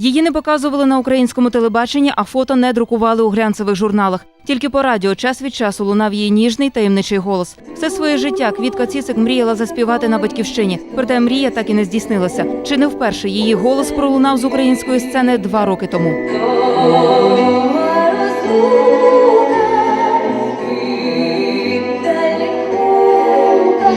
Її не показували на українському телебаченні, а фото не друкували у глянцевих журналах. Тільки по радіо час від часу лунав її ніжний таємничий голос. Все своє життя Квітка Цісик мріяла заспівати на батьківщині. Проте мрія так і не здійснилася. Чи не вперше її голос пролунав з української сцени два роки тому?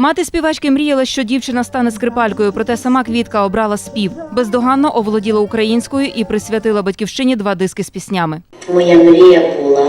Мати співачки мріяла, що дівчина стане скрипалькою, проте сама Квітка обрала спів. Бездоганно оволоділа українською і присвятила батьківщині два диски з піснями. Моя мрія була,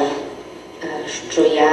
е, що я,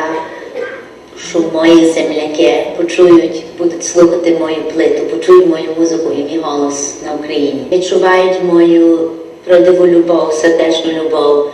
що мої земляки почують, будуть слухати мою плиту, почують мою музику і мій голос на Україні. Відчувають мою правдиву любов, сердечну любов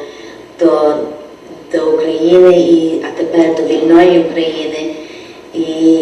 до, до України, і, а тепер до вільної України. І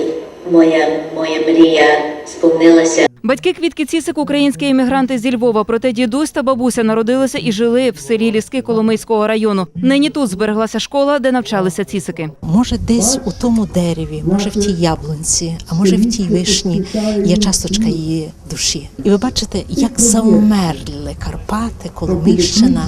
моя, моя мрія сповнилася. Батьки Квітки Цісик – українські емігранти зі Львова. Проте дідусь та бабуся народилися і жили в селі Ліски Коломийського району. Нині тут збереглася школа, де навчалися цісики. Може, десь у тому дереві, може в тій яблунці, а може в тій вишні є часточка її душі. І ви бачите, як завмерли Карпати, Коломийщина,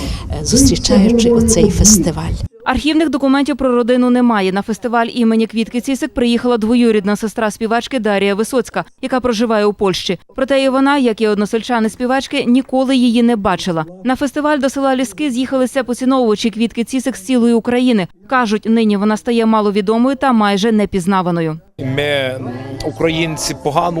е, зустрічаючи оцей фестиваль. Архівних документів про родину немає. На фестиваль імені Квітки Цісик приїхала двоюрідна сестра співачки Дарія Висоцька, яка проживає у Польщі. Проте і вона, як і односельчани співачки, ніколи її не бачила. На фестиваль до села Ліски з'їхалися поціновувачі Квітки Цісик з цілої України. Кажуть, нині вона стає маловідомою та майже непізнаваною. Ми, українці, погано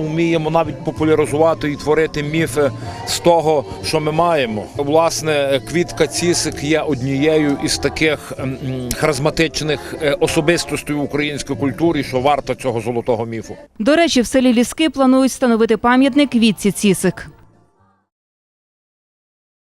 вміємо навіть популяризувати і творити міфи з того, що ми маємо. Власне, квітка Цісик є однією із таких м, м, харизматичних е, особистостей в українській культурі, що варто цього золотого міфу. До речі, в селі Ліски планують встановити пам'ятник Квітці Цісик.